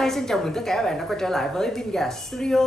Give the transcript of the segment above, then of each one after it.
Hi, xin chào mừng tất cả các bạn đã quay trở lại với Vinga Studio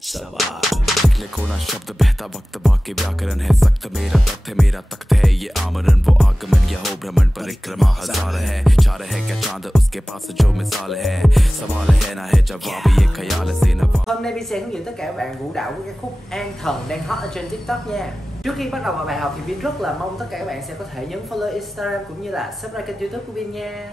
सवाल निकले कोना शब्द बहता वक्त बाकी व्याकरण है सख्त मेरा तख्त है मेरा तख्त है ये आमरण वो आगमन यह हो भ्रमण परिक्रमा हजार है चार है क्या चांद उसके पास जो मिसाल है सवाल है ना है जवाब ये ख्याल से नवा Hôm nay Vin sẽ hướng dẫn tất cả các bạn vũ đạo của cái khúc An Thần đang hot ở trên TikTok nha Trước khi bắt đầu vào bài học thì Vin rất là mong tất cả các bạn sẽ có thể nhấn follow Instagram cũng như là subscribe kênh youtube của Vin nha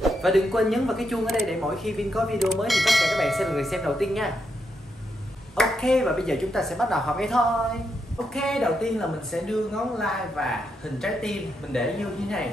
Và đừng quên nhấn vào cái chuông ở đây để mỗi khi Vin có video mới thì tất cả các bạn sẽ là người xem đầu tiên nha. Ok, và bây giờ chúng ta sẽ bắt đầu học ngay thôi. Ok, đầu tiên là mình sẽ đưa ngón like và hình trái tim, mình để như thế này,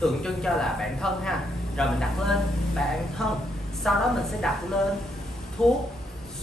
tượng trưng cho là bạn thân ha. Rồi mình đặt lên, bạn thân. Sau đó mình sẽ đặt lên, thuốc,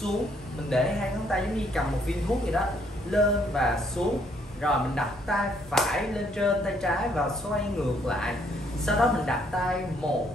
xuống. Mình để hai ngón tay giống như cầm một viên thuốc vậy đó. Lên và xuống. Rồi mình đặt tay phải lên trên tay trái và xoay ngược lại. Sau đó mình đặt tay một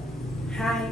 hai,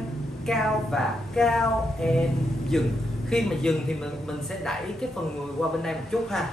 cao và cao and dừng. Khi mà dừng thì mình mình sẽ đẩy cái phần người qua bên đây một chút ha.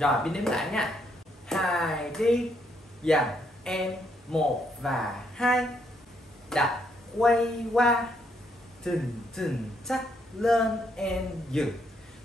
Rồi, bên đếm lại nha. Hai đi, dần. Em, một và hai. Đặt, quay qua. Trình trình chắc lên, em dừng.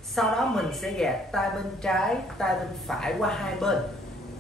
Sau đó mình sẽ gạt tay bên trái, tay bên phải qua hai bên.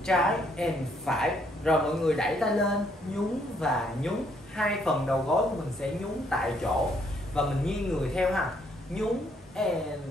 Trái, em phải. Rồi mọi người đẩy tay lên, nhún và nhún hai phần đầu gối của mình sẽ nhún tại chỗ. Và mình nghiêng người theo ha. Nhún and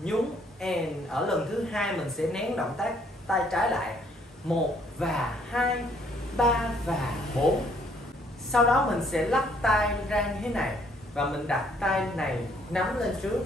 nhún and. Ở lần thứ hai mình sẽ nén động tác tay trái lại. Một và hai, ba và bốn. Sau đó mình sẽ lắc tay ra như thế này. Và mình đặt tay này nắm lên trước.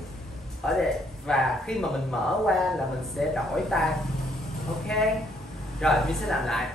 Ở đây. Và khi mà mình mở qua là mình sẽ đổi tay. Ok? Rồi, mình sẽ làm lại.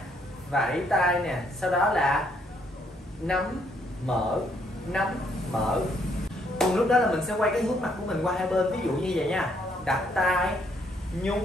Vẫy tay nè. Sau đó là nắm mở. Nắm mở. Cùng lúc đó là mình sẽ quay cái hướng mặt của mình qua hai bên ví dụ như vậy nha. Đặt tay nhún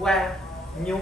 qua nhún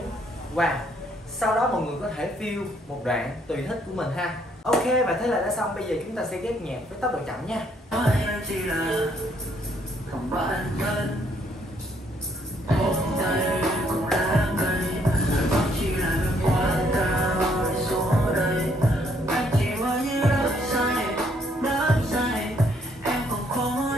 qua. Sau đó mọi người có thể feel một đoạn tùy thích của mình ha. Ok và thế là đã xong. Bây giờ chúng ta sẽ ghép nhạc với tốc độ chậm nha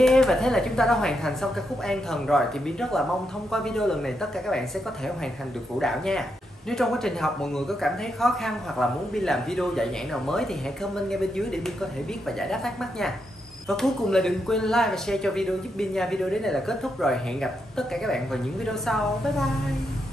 Yeah. và thế là chúng ta đã hoàn thành xong ca khúc An Thần rồi. Thì Bin rất là mong thông qua video lần này, tất cả các bạn sẽ có thể hoàn thành được vũ đạo nha. Nếu trong quá trình học mọi người có cảm thấy khó khăn hoặc là muốn Bin làm video dạy nhảy nào mới thì hãy comment ngay bên dưới để Bin có thể biết và giải đáp thắc mắc nha. Và cuối cùng là đừng quên like và share cho video giúp Bin nha. Video đến đây là kết thúc rồi. Hẹn gặp tất cả các bạn vào những video sau. Bye bye!